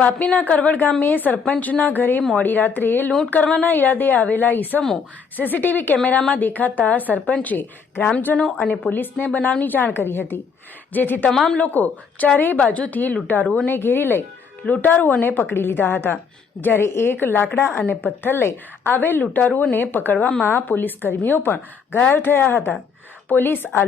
વાપીના કરવડ ગામે સરપંચના ઘરે મોડી રાત્રે લૂંટ કરવાના ઈરાદે આવેલા ઈસમો સીસીટીવી કેમેરામાં દેખાતા સરપંચે ગ્રામજનો અને પોલીસને બનાવની જાણ કરી હતી. જેથી તમામ લોકો ચારેય બાજુથી લૂંટારુઓને ઘેરી લઈ લૂંટારુઓને પકડી લીધા હતા. જ્યારે એક લાકડા અને પથ્થર લઈ આવેલ લૂંટારુઓને પકડવામાં પોલીસ કર્મીઓ પણ ઘાયલ થયા હતા. પોલીસ આ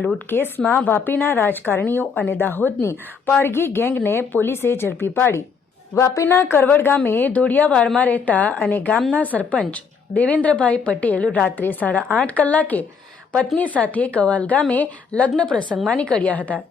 લૂંટ કેસમાં વાપીના રાજકારણીઓ અને દાહોદની પારગી ગેંગને પોલીસે ઝડપી પાડી વાપીના કરવડ ગામે ધોડિયાવાડમાં રહેતા અને ગામના સરપંચ દેવેન્દ્રભાઈ પટેલ રાત્રે સાડા આઠ કલાકે પત્ની સાથે કવાલ ગામે લગ્ન પ્રસંગમાં નીકળ્યા હતા.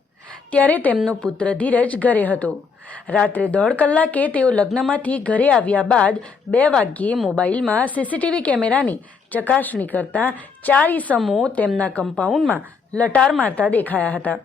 ત્યારે તેમનો પુત્ર ધીરજ ઘરે હતો. રાત્રે દોઢ કલાકે તેઓ લગ્નમાંથી ઘરે આવ્યા બાદ બે વાગ્યે મોબાઈલમાં સીસીટીવી કેમેરાની ચકાસણી કરતા ચાર ઈસમો તેમના કમ્પાઉન્ડમાં લટાર મારતા દેખાયા હતા.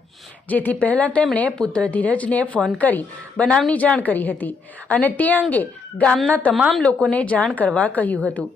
જેથી પહેલાં તેમણે પુત્ર ધીરજને ફોન કરી બનાવની જાણ કરી હતી અને તે અંગે ગામના તમામ લોકોને જાણ કરવા કહ્યું હતું.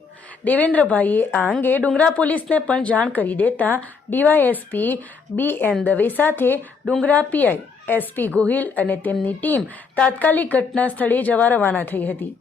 દેવેન્દ્રભાઈએ આ અંગે ડુંગરા પોલીસને પણ જાણ કરી દેતા ડીવાયએસપી બી એન દવે સાથે ડુંગરા પીઆઈ એસપી ગોહિલ અને તેમની ટીમ તાત્કાલિક ઘટના સ્થળે જવા રવાના થઈ હતી.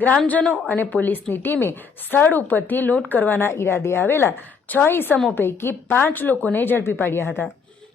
ગ્રામજનો અને પોલીસની ટીમે સ્થળ ઉપરથી લૂંટ કરવાના ઈરાદે આવેલા છ ઈસમો પૈકી પાંચ લોકોને ઝડપી પાડ્યા હતા.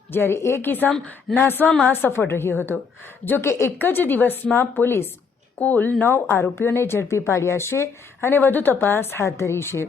જ્યારે એક ઈસમ નાસવામાં સફળ રહ્યો હતો. જો કે એક જ દિવસમાં પોલીસ કુલ નવ આરોપીઓને ઝડપી પાડ્યા છે અને વધુ તપાસ હાથ ધરી છે.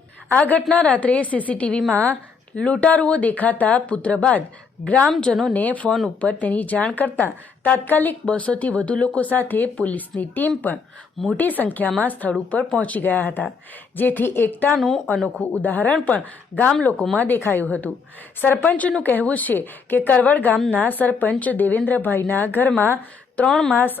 આ ઘટના રાત્રે સીસીટીવીમાં લૂંટારુઓ દેખાતા પુત્ર બાદ ગ્રામજનોને ફોન ઉપર તેની જાણ કરતાં તાત્કાલિક બસોથી વધુ લોકો સાથે પોલીસની ટીમ પણ મોટી સંખ્યામાં સ્થળ ઉપર પહોંચી ગયા હતા, જેથી એકતાનું અનોખું ઉદાહરણ પણ ગામ લોકોમાં દેખાયું હતું. સરપંચનું કહેવું છે કે કરવડ ગામના સરપંચ દેવેન્દ્રભાઈના ઘરમાં ત્રણ માસ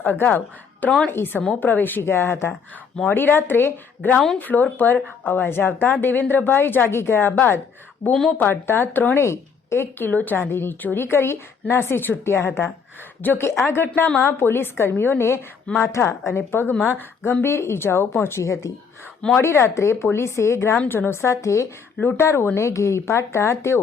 અગાઉ ત્રણ ઈસમો પ્રવેશી ગયા હતા. મોડી રાત્રે ગ્રાઉન્ડ ફ્લોર પર અવાજ આવતા દેવેન્દ્રભાઈ જાગી ગયા બાદ બૂમો પાડતા ત્રણેય એક કિલો ચાંદીની ચોરી કરી નાસી છૂટ્યા હતા. જો કે આ ઘટનામાં પોલીસ કર્મીઓને માથા અને પગમાં ગંભીર ઈજાઓ પહોંચી હતી. મોડી રાત્રે પોલીસે ગ્રામજનો સાથે લૂંટારુઓને ઘેરી પાડતા તેઓ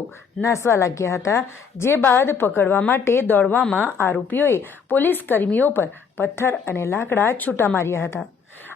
નાસવા લાગ્યા હતા, જે બાદ પકડવા માટે દોડવામાં આરોપીઓએ પોલીસ કર્મીઓ પર પથ્થર અને લાકડા છૂટા માર્યા હતા.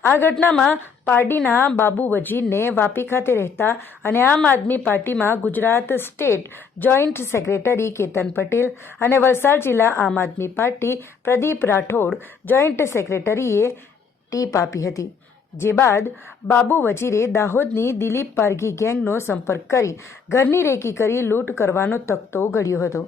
આ ઘટનામાં પાર્ટીના બાબુ વજીરને વાપી ખાતે રહેતા અને આમ આદમી પાર્ટીમાં Gujarat state joint secretary Ketan Patel અને વલસાડ જિલ્લા આમ આદમી પાર્ટી પ્રદીપ રાઠોડ જોઈન્ટ સેક્રેટરીએ ટીપ આપી હતી. જે બાદ બાબુ વજીરે દાહોદની દિલીપ પારઘી ગેંગનો સંપર્ક કરી ઘરની રેકી કરી લૂંટ કરવાનો તકતો ઘડ્યો હતો.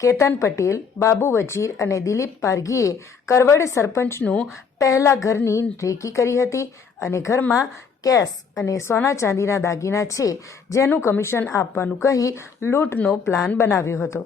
કેતન પટેલ, બાબુ વજીર અને દિલીપ પારઘીએ કરવડ સરપંચનું પહેલા ઘરની રેકી કરી હતી અને ઘરમાં કેશ અને સોના ચાંદીના દાગીના છે, જેનું કમિશન આપવાનું કહી લૂંટનો પ્લાન બનાવ્યો હતો.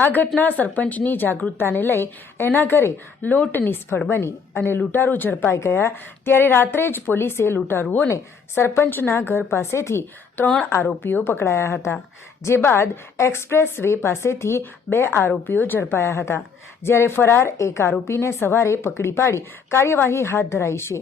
આ ઘટના સરપંચની જાગૃતતાને લઈ એના ઘરે લૂંટ નિષ્ફળ બની અને લૂંટારૂ ઝડપાઈ ગયા. ત્યારે રાત્રે જ પોલીસે લૂંટારુઓને સરપંચના ઘર પાસેથી ત્રણ આરોપીઓ પકડાયા હતા, જે બાદ એક્સપ્રેસ વે પાસેથી બે આરોપીઓ ઝડપાયા હતા. જ્યારે ફરાર એક આરોપીને સવારે પકડી પાડી કાર્યવાહી હાથ ધરાઈ છે.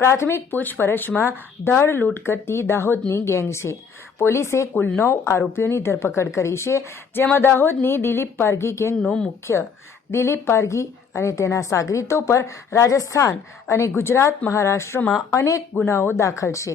પ્રાથમિક પૂછપરછમાં ધડ લૂંટ કરતી દાહોદની ગેંગ છે. પોલીસે કુલ નવ આરોપીઓની ધરપકડ કરી છે, જેમાં દાહોદની દિલીપ પારઘી ગેંગનો મુખ્ય. દિલીપ પારઘી અને તેના સાગરીતો પર રાજસ્થાન અને ગુજરાત મહારાષ્ટ્રમાં અનેક ગુનાઓ દાખલ છે.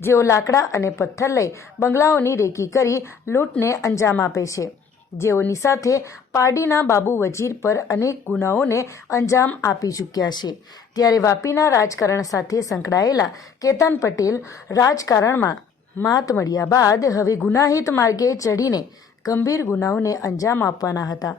જેઓ લાકડા અને પથ્થર લઈ બંગલાઓની રેકી કરી લૂંટને અંજામ આપે છે. જેઓની સાથે પારડીના બાબુ વજીર પર અનેક ગુનાઓને અંજામ આપી ચૂક્યા છે. ત્યારે વાપીના રાજકારણ સાથે સંકળાયેલા કેતન પટેલ રાજકારણમાં માત મળ્યા બાદ હવે ગુનાહિત માર્ગે ચઢીને ગંભીર ગુનાઓને અંજામ આપવાના હતા.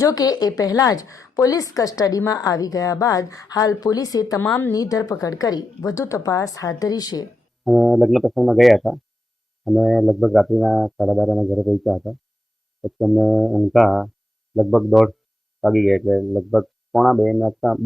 જો કે એ પહેલાં જ પોલીસ કસ્ટડીમાં આવી ગયા બાદ હાલ પોલીસે તમામની ધરપકડ કરી વધુ તપાસ હાથ ધરી છે. લગ્ન પ્રસંગમાં ગયા હતા અને લગભગ રાત્રિના સાડા બાર અમે ઘરે પહોંચ્યા હતા. પછી અમને ઊંઘતા લગભગ દોઢ વાગી ગયા એટલે લગભગ પોણા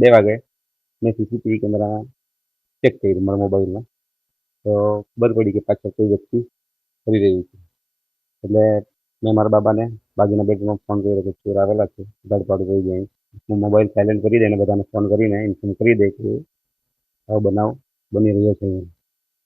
બે વાગે મેં સીસીટીવી કેમેરા ચેક કર્યું મારા મોબાઈલમાં. તો ખબર પડી કે પાછળ કોઈ વ્યક્તિ ફરી રહ્યું છે. એટલે મેં મારા બાબાને, બાજુના બેડરૂમમાં ફોન કર્યો કે ચોર આવેલા છે, ધડપાડું થઈ જાય હું મોબાઈલ સાયલેન્ટ કરી દઈને બધાને ફોન કરીને ઇન્ફોર્મ કરી દે કે આવો બનાવ બની રહ્યો છે.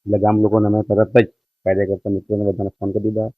એટલે ગામ લોકોને અમે તરત જ કાયદા કરતા મિત્રોને બધાને ફોન કરી દીધા.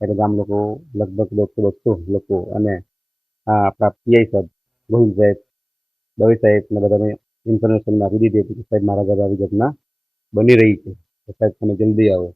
એટલે ગામ લોકો લગભગ દોઢસો બસો લોકો અને આ આપણા પીઆઈ સાહેબ ગોવિંદ સાહેબ, દવે સાહેબને બધાને ઇન્ફોર્મેશન આપી દીધી હતી કે સાહેબ મારા ઘરે આવી ઘટના બની રહી છે. સાહેબ, તમે જલ્દી આવો.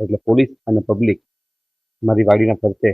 એટલે પોલીસ અને પબ્લિક મારી વાડીના ફરતે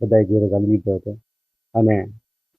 બધાએ ઘેરો ગાળી લીધો હતો અને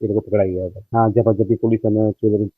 એ લોકો પકડાઈ ગયા હતા. હા ઝપાઝપી પોલીસ અને ચોરી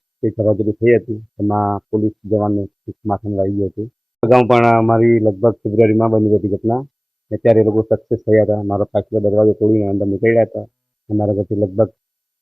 જે થઈ હતી. એમાં પોલીસ જવાનને માથાને વાગી ગયું હતું. અગાઉ પણ મારી લગભગ ફેબ્રુઆરીમાં બની હતી ઘટના. ને ત્યારે એ લોકો સક્સેસ થયા હતા. મારો પાછલો દરવાજો તોડીને અંદર નીકળ્યા હતા. અમારા મારા ઘરથી લગભગ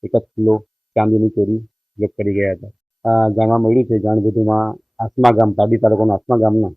એક જ કિલો ચાંદીની ચોરી જપ્ત કરી ગયા હતા. આ જાણવા મળ્યું છે જાણ બધુંમાં આસમા ગામ પાડી તાલુકાના આસમા ગામના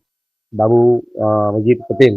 બાબુ વજીર પટેલ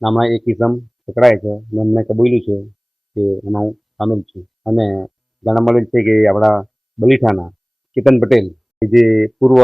નામના એક ઇસમ પકડાય છે અને એમને કબૂલ્યું છે કે એમાં હું સામેલ છું. અને જાણવા મળેલ છે કે આપણા બલીઠાના ચેતન પટેલ જે પૂર્વ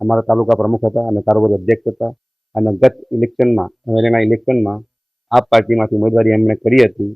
અમારા તાલુકા પ્રમુખ હતા અને કારોબારી અધ્યક્ષ હતા અને ગત ઇલેક્શનમાં એમએલએના ઇલેક્શનમાં આપ પાર્ટીમાંથી ઉમેદવારી એમણે કરી હતી.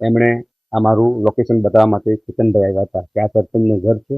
એમણે આ મારું લોકેશન બતાવવા માટે ચેતનભાઈ આવ્યા હતા કે આ સરપંચનું ઘર છે,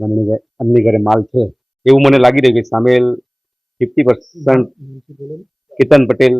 એમની એમની ઘરે માલ છે. એવું મને લાગી રહ્યું કે સામેલ ફિફ્ટી પર્સન્ટ કેતન પટેલ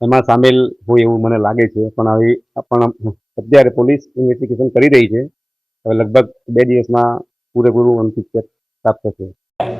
એમાં સામેલ હોય એવું મને લાગે છે. પણ હવે પણ અત્યારે પોલીસ ઇન્વેસ્ટિગેશન કરી રહી છે. હવે લગભગ બે દિવસમાં પૂરેપૂરું પિક્ચર પ્રાપ્ત થશે.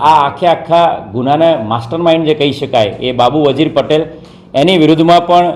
આ આખે આખા ગુનાના માસ્ટર માઇન્ડ જે કહી શકાય, એ બાબુ વજીર પટેલ એની વિરુદ્ધમાં પણ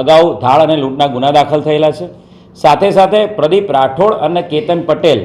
અગાઉ ધાળ અને લૂંટના ગુના દાખલ થયેલા છે. સાથે સાથે પ્રદીપ રાઠોડ અને કેતન પટેલ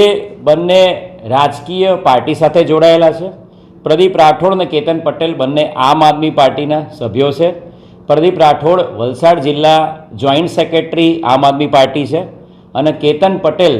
એ બંને રાજકીય પાર્ટી સાથે જોડાયેલા છે. પ્રદીપ રાઠોડ અને કેતન પટેલ બંને આમ આદમી પાર્ટીના સભ્યો છે. પ્રદીપ રાઠોડ વલસાડ જિલ્લા જોઈન્ટ સેક્રેટરી આમ આદમી પાર્ટી છે અને કેતન પટેલ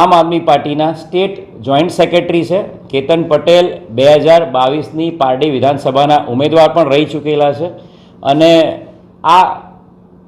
આમ આદમી પાર્ટીના સ્ટેટ જોઈન્ટ સેક્રેટરી છે. કેતન પટેલ બે હજાર બાવીસની પારડી વિધાનસભાના ઉમેદવાર પણ રહી ચૂકેલા છે અને આ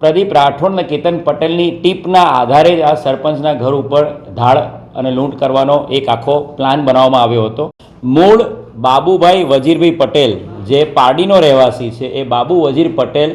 પ્રદીપ રાઠોડ અને કેતન પટેલની ટીપના આધારે જ આ સરપંચના ઘર ઉપર ધાડ અને લૂંટ કરવાનો એક આખો પ્લાન બનાવવામાં આવ્યો હતો. મૂળ બાબુભાઈ વજીરભાઈ પટેલ, જે પારડીનો રહેવાસી છે, એ બાબુ વજીર પટેલ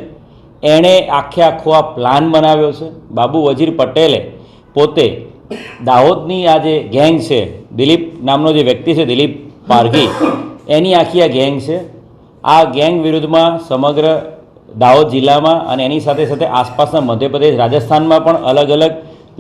એણે આખે આખો આ પ્લાન બનાવ્યો છે. બાબુ વજીર પટેલે પોતે દાહોદની આ જે ગેંગ છે, દિલીપ નામનો જે વ્યક્તિ છે, દિલીપ પારઘી, એની આખી આ ગેંગ છે. આ ગેંગ વિરુદ્ધમાં સમગ્ર દાહોદ જિલ્લામાં અને એની સાથે સાથે આસપાસના મધ્યપ્રદેશ, રાજસ્થાનમાં પણ અલગ અલગ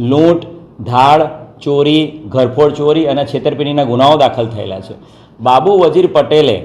લૂંટ, ધાડ ચોરી, ઘરફોડ ચોરી અને છેતરપિંડીના ગુનાઓ દાખલ થયેલા છે. બાબુ વજીર પટેલે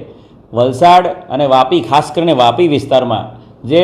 વલસાડ અને વાપી, ખાસ કરીને વાપી વિસ્તારમાં જે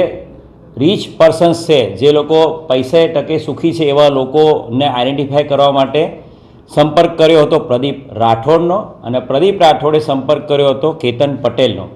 રીચ પર્સન્સ છે, જે લોકો પૈસે ટકે સુખી છે એવા લોકોને આઈડેન્ટિફાય કરવા માટે સંપર્ક કર્યો હતો પ્રદીપ રાઠોડનો અને પ્રદીપ રાઠોડે સંપર્ક કર્યો હતો કેતન પટેલનો.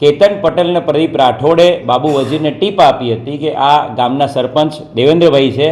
કેતન પટેલને પ્રદીપ રાઠોડે બાબુ વજીરને ટીપ આપી હતી કે આ ગામના સરપંચ દેવેન્દ્રભાઈ છે.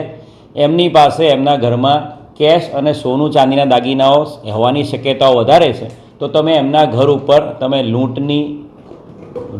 એમની પાસે એમના ઘરમાં કેશ અને સોનું ચાંદીના દાગીનાઓ હોવાની શક્યતાઓ વધારે છે, તો તમે એમના ઘર ઉપર તમે લૂંટની,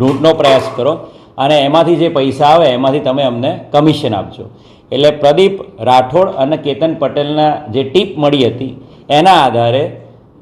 લૂંટનો પ્રયાસ કરો અને એમાંથી જે પૈસા આવે એમાંથી તમે અમને કમિશન આપજો. એટલે પ્રદીપ રાઠોડ અને કેતન પટેલના જે ટીપ મળી હતી, એના આધારે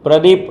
પ્રદીપ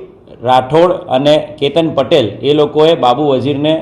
રાઠોડ અને કેતન પટેલ એ લોકોએ બાબુ વઝીરને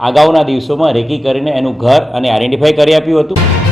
અગાઉના દિવસોમાં રેકી કરીને એનું ઘર અને આઈડેન્ટિફાઈ કરી આપ્યું હતું.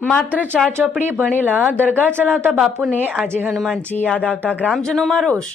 માત્ર ચાર ચોપડી ભણેલા દરગાહ ચલાવતા બાપુને આજે હનુમાનજી યાદ આવતા ગ્રામજનોમાં રોષ.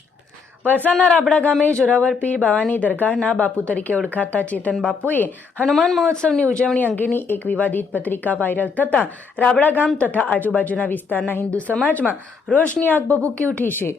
વલસાડના રાબડા ગામે જોરાવર પીર બાવાની દરગાહના બાપુ તરીકે ઓળખાતા ચેતન બાપુએ હનુમાન મહોત્સવની ઉજવણી અંગેની એક વિવાદિત પત્રિકા વાયરલ થતાં રાબડા ગામ તથા આજુબાજુના વિસ્તારના હિન્દુ સમાજમાં રોષની આગ ભભૂકી ઉઠી છે.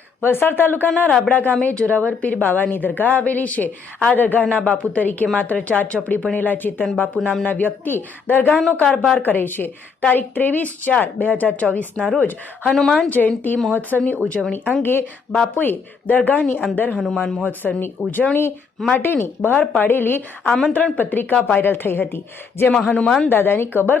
વલસાડ તાલુકાના રાબડા ગામે જોરાવર પીર બાવાની દરગાહ આવેલી છે. આ દરગાહના બાપુ તરીકે માત્ર ચાર ચોપડી ભણેલા ચેતન બાપુ નામના વ્યક્તિ દરગાહનો કારભાર કરે છે. તારીખ ત્રેવીસ ચાર બે હજાર ચોવીસના રોજ હનુમાન જયંતિ મહોત્સવની ઉજવણી અંગે બાપુએ દરગાહની અંદર હનુમાન મહોત્સવની ઉજવણી માટેની બહાર પાડેલી આમંત્રણ પત્રિકા વાયરલ થઈ હતી. જેમાં હનુમાન દાદાની કબર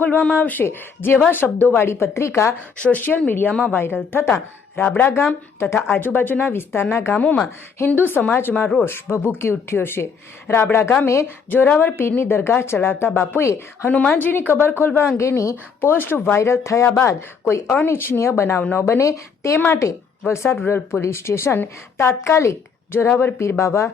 ખોલવામાં આવશે જેવા શબ્દોવાળી પત્રિકા સોશિયલ મીડિયામાં વાયરલ થતાં રાબડા ગામ તથા આજુબાજુના વિસ્તારના ગામોમાં હિન્દુ સમાજમાં રોષ ભભૂકી ઉઠ્યો છે. રાબડા ગામે જોરાવર પીરની દરગાહ ચલાવતા બાપુએ હનુમાનજીની કબર ખોલવા અંગેની પોસ્ટ વાયરલ થયા બાદ કોઈ અનિચ્છનીય બનાવ ન બને તે માટે વલસાડ રૂરલ પોલીસ સ્ટેશન તાત્કાલિક જોરાવર પીર બાબા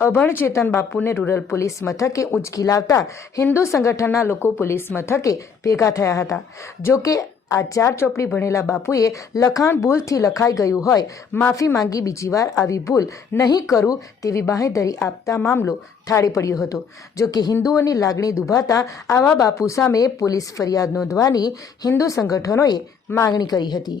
અભણ ચેતન બાપુને રૂરલ પોલીસ મથકે ઉંચકી લાવતા હિન્દુ સંગઠનના લોકો પોલીસ મથકે ભેગા થયા હતા. જો કે આ ચાર ચોપડી ભણેલા બાપુએ લખાણ ભૂલથી લખાઈ ગયું હોય, માફી માંગી બીજી વાર આવી ભૂલ નહીં કરું તેવી બાંહેધરી આપતા મામલો થાળે પડ્યો હતો. જો કે હિન્દુઓની લાગણી દુભાતા આવા બાપુ સામે પોલીસ ફરિયાદ નોંધવાની હિન્દુ સંગઠનોએ માંગણી કરી હતી.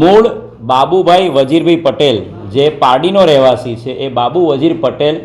મૂળ બાબુભાઈ વજીરભાઈ પટેલ, જે પારડીનો રહેવાસી છે, એ બાબુ વજીર પટેલ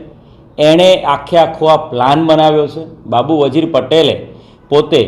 એણે આખે આખો આ પ્લાન બનાવ્યો છે. બાબુ વજીર પટેલે પોતે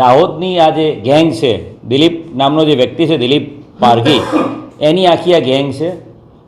દાહોદની આ જે ગેંગ છે, દિલીપ નામનો જે વ્યક્તિ છે, દિલીપ પારઘી, એની આખી આ ગેંગ છે.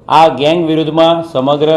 આ ગેંગ વિરુદ્ધમાં સમગ્ર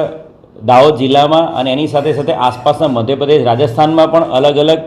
દાહોદ જિલ્લામાં અને એની સાથે સાથે આસપાસના મધ્યપ્રદેશ, રાજસ્થાનમાં પણ અલગ અલગ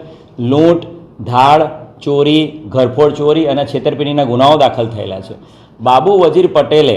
લૂંટ ધાડ ચોરી, ઘરફોડ ચોરી અને છેતરપિંડીના ગુનાઓ દાખલ થયેલા છે. બાબુ વજીર પટેલે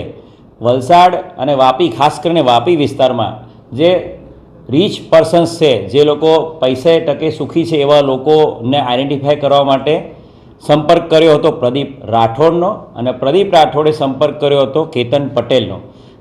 વલસાડ અને વાપી, ખાસ કરીને વાપી વિસ્તારમાં જે રીચ પર્સન્સ છે, જે લોકો પૈસે ટકે સુખી છે એવા લોકોને આઈડેન્ટિફાય કરવા માટે સંપર્ક કર્યો હતો પ્રદીપ રાઠોડનો અને પ્રદીપ રાઠોડે સંપર્ક કર્યો હતો કેતન પટેલનો.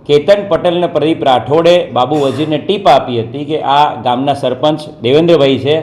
કેતન પટેલને પ્રદીપ રાઠોડે બાબુ વજીરને ટીપ આપી હતી કે આ ગામના સરપંચ દેવેન્દ્રભાઈ છે.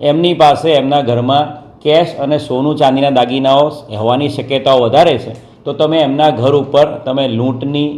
એમની પાસે એમના ઘરમાં કેશ અને સોનું, ચાંદીના દાગીનાઓ હોવાની શક્યતાઓ વધારે છે. તો તમે એમના ઘર ઉપર તમે લૂંટની,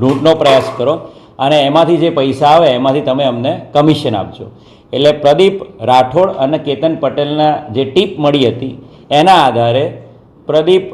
લૂંટનો પ્રયાસ કરો. અને એમાંથી જે પૈસા આવે, એમાંથી તમે અમને કમિશન આપજો. એટલે પ્રદીપ રાઠોડ અને કેતન પટેલના જે ટીપ મળી હતી, એના આધારે પ્રદીપ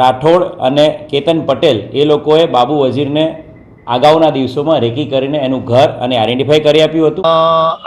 રાઠોડ અને કેતન પટેલ એ લોકોએ બાબુ વઝીરને અગાઉના દિવસોમાં રેકી કરીને એનું ઘર અને આઈડેન્ટિફાઈ કરી આપ્યું હતું.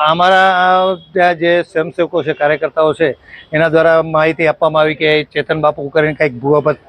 અમારા ત્યાં જે સ્વયંસેવકો છે, કાર્યકર્તાઓ છે, એના દ્વારા માહિતી આપવામાં આવી કે ચેતન બાપુ કરીને કંઈક ભૂવાભત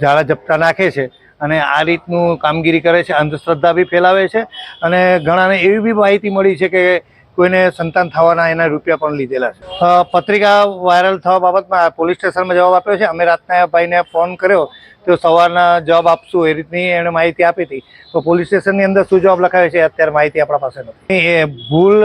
ઝાડા ઝપટા નાખે છે. અને આ રીતનું કામગીરી કરે છે, અંધશ્રદ્ધા બી ફેલાવે છે અને ઘણાને એવી બી માહિતી મળી છે કે કોઈને સંતાન થવાના એના રૂપિયા પણ લીધેલા છે. પત્રિકા વાયરલ થવા બાબતમાં પોલીસ સ્ટેશનમાં જવાબ આપ્યો છે. અમે રાતના ભાઈને ફોન કર્યો, તો સવારના જવાબ આપશું એ રીતની એણે માહિતી આપી હતી. તો પોલીસ સ્ટેશનની અંદર શું જવાબ લખાવે છે અત્યારે માહિતી આપણા પાસે નથી. એ ભૂલ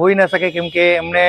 હોઈ ન શકે કેમ કે એમણે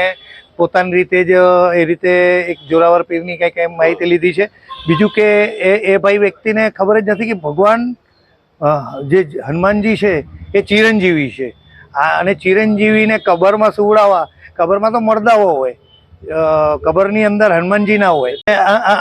પોતાની રીતે જ એ રીતે એક જોરાવર પીરની કંઈક એમ માહિતી લીધી છે. બીજું કે એ એ ભાઈ વ્યક્તિને ખબર જ નથી કે ભગવાન જે હનુમાનજી છે, એ ચિરંજીવી છે. અને ચિરંજીવીને કબરમાં સુવડાવવા, કબરમાં તો મરદાઓ હોય કબરની અંદર હનુમાનજી ના હોય.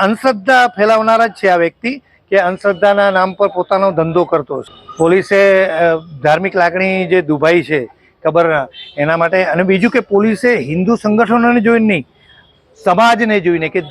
અંધશ્રદ્ધા ફેલાવનારા જ છે આ વ્યક્તિ કે અંધશ્રદ્ધાના નામ પર પોતાનો ધંધો કરતો છે પોલીસે ધાર્મિક લાગણી જે દુભાઈ છે કબરના એના માટે, અને બીજું કે પોલીસે હિન્દુ સંગઠનોને જોઈને નહીં, સમાજને જોઈને કે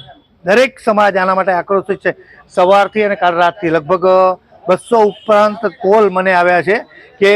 દરેક સમાજ આના માટે આક્રોશિત છે. સવારથી અને કાલ રાતથી લગભગ બસો ઉપરાંત કોલ મને આવ્યા છે કે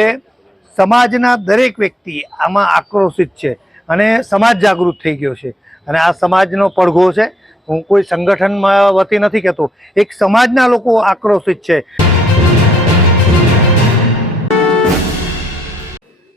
સમાજના દરેક વ્યક્તિ આમાં આક્રોશિત છે અને સમાજ જાગૃત થઈ ગયો છે. અને આ સમાજનો પડઘો છે. હું કોઈ સંગઠનમાં વતી નથી કહેતો. એક સમાજના લોકો આક્રોશિત છે.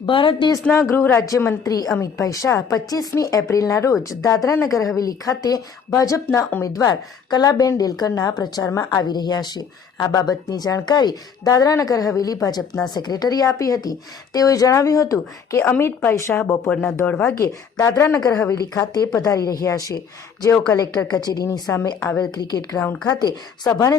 ભારત દેશના ગૃહ રાજ્યમંત્રી અમિતભાઈ શાહ પચીસમી એપ્રિલના રોજ દાદરાનગર હવેલી ખાતે ભાજપના ઉમેદવાર કલાબેન ડેલકરના પ્રચારમાં આવી રહ્યા છે. આ બાબતની જાણકારી દાદરાનગર હવેલી ભાજપના સેક્રેટરી આપી હતી. તેઓએ જણાવ્યું હતું કે અમિતભાઈ શાહ બપોરના દોઢ વાગ્યે દાદરાનગર હવેલી ખાતે પધારી રહ્યા છે. જેઓ કલેક્ટર કચેરીની સામે આવેલ ક્રિકેટ ગ્રાઉન્ડ ખાતે સભાને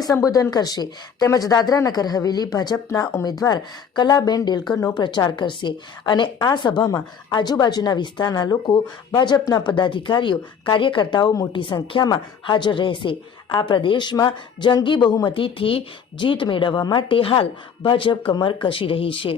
સંબોધન કરશે. તેમજ દાદરાનગર હવેલી ભાજપના ઉમેદવાર કલાબેન ડેલકરનો પ્રચાર કરશે. અને આ સભામાં આજુબાજુના વિસ્તારના લોકો ભાજપના પદાધિકારીઓ, કાર્યકર્તાઓ મોટી સંખ્યામાં હાજર રહેશે. આ પ્રદેશમાં જંગી બહુમતીથી જીત મેળવવા માટે હાલ ભાજપ કમર કસી રહી છે.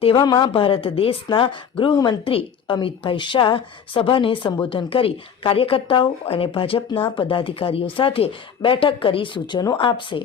તેવામાં ભારત દેશના ગૃહમંત્રી અમિતભાઈ શાહ સભાને સંબોધન કરી કાર્યકર્તાઓ અને ભાજપના પદાધિકારીઓ સાથે બેઠક કરી સૂચનો આપશે.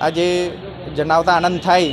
આજે જણાવતા આનંદ થાય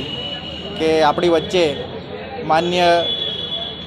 કે આપણી વચ્ચે માન્ય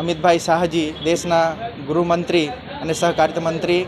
અમિતભાઈ શાહજી, દેશના ગૃહમંત્રી અને સહકારિતા મંત્રી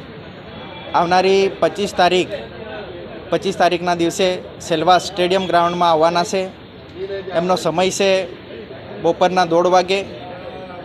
આવનારી પચીસ તારીખ પચીસ તારીખના દિવસે સેલવાસ સ્ટેડિયમ ગ્રાઉન્ડમાં આવવાના છે. એમનો સમય છે બપોરના દોઢ વાગે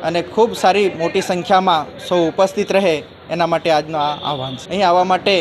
અને ખૂબ સારી મોટી સંખ્યામાં સૌ ઉપસ્થિત રહે એના માટે આજનું આ આહવાન છે. અહીં આવવા માટે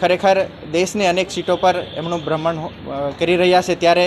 ખરેખર દેશની અનેક સીટો પર એમનું ભ્રમણ કરી રહ્યા છે. ત્યારે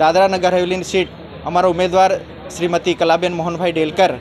દાદરા નગર હવેલીની સીટ અમારા ઉમેદવાર શ્રીમતી કલાબેન મોહનભાઈ ડેલકર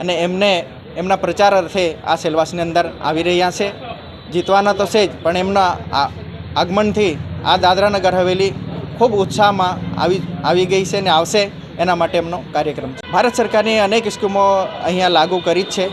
અને એમને, એમના પ્રચાર અર્થે આ સેલવાસની અંદર આવી રહ્યા છે. જીતવાના તો છે જ, પણ એમના આગમનથી આ દાદરાનગર હવેલી ખૂબ ઉત્સાહમાં આવી આવી ગઈ છે અને આવશે એના માટે એમનો કાર્યક્રમ છે. ભારત સરકારની અનેક સ્કીમો અહીંયા લાગુ કરી જ છે.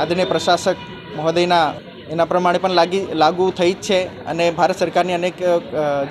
આદરણીય પ્રશાસક મહોદયના એના પ્રમાણે પણ લાગી લાગુ થઈ જ છે અને ભારત સરકારની અનેક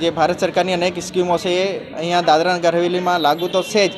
જે ભારત સરકારની અનેક સ્કીમો છે એ અહીંયા દાદરાનગર હવેલીમાં લાગુ તો છે જ.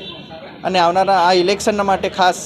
અને આવનારા આ ઇલેક્શનના માટે ખાસ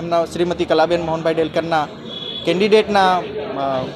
એમના શ્રીમતી કલાબેન મોહનભાઈ ડેલકરના કેન્ડિડેટના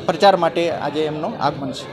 પ્રચાર માટે આજે એમનો આગમન છે.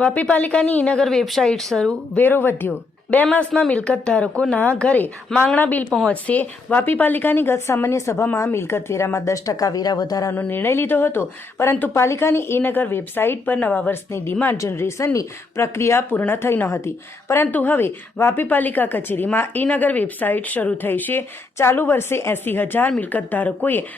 વાપી પાલિકાની ઈનગર વેબસાઇટ શરૂ વેરો વધ્યો. બે માસમાં મિલકત ધારકોના ઘરે માંગણા બિલ પહોંચશે. વાપી પાલિકાની ગત સામાન્ય સભામાં મિલકત વેરામાં દસ ટકા વેરા વધારાનો નિર્ણય લીધો હતો. પરંતુ પાલિકાની ઈ નગર વેબસાઇટ પર નવા વર્ષની ડિમાન્ડ જનરેશનની પ્રક્રિયા પૂર્ણ થઈ ન હતી. પરંતુ હવે વાપી પાલિકા કચેરીમાં નગર વેબસાઇટ શરૂ થઈ છે. ચાલુ વર્ષે એંસી હજાર મિલકત ધારકોએ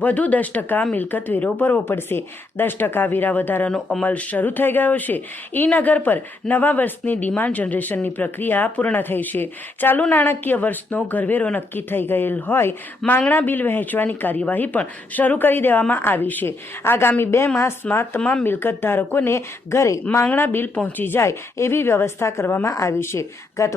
વધુ દસ ટકા મિલકત વેરો ભરવો પડશે. દસ ટકા વેરા વધારાનો અમલ શરૂ થઈ ગયો છે. ઈ નગર પર નવા વર્ષની ડિમાન્ડ જનરેશનની પ્રક્રિયા પૂર્ણ થઈ છે. ચાલુ નાણાકીય વર્ષનો ઘરવેરો નક્કી થઈ ગયેલ હોય, માંગણા બિલ વહેંચવાની કાર્યવાહી પણ શરૂ કરી દેવામાં આવી છે. આગામી બે માસમાં તમામ મિલકત ધારકોને ઘરે માંગણા બિલ પહોંચી જાય એવી વ્યવસ્થા કરવામાં આવી છે. ગત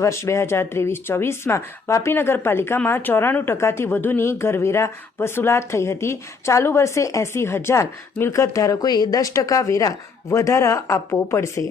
વર્ષ બે હજાર ત્રેવીસ ચોવીસમાં વાપી નગરપાલિકામાં ચોરાણું ટકાથી વધુની ઘરવેરા વસૂલાત થઈ હતી. ચાલુ વર્ષે એંસી હજાર મિલકત ધારકોએ દસ ટકા વેરા વધારા આપવો પડશે.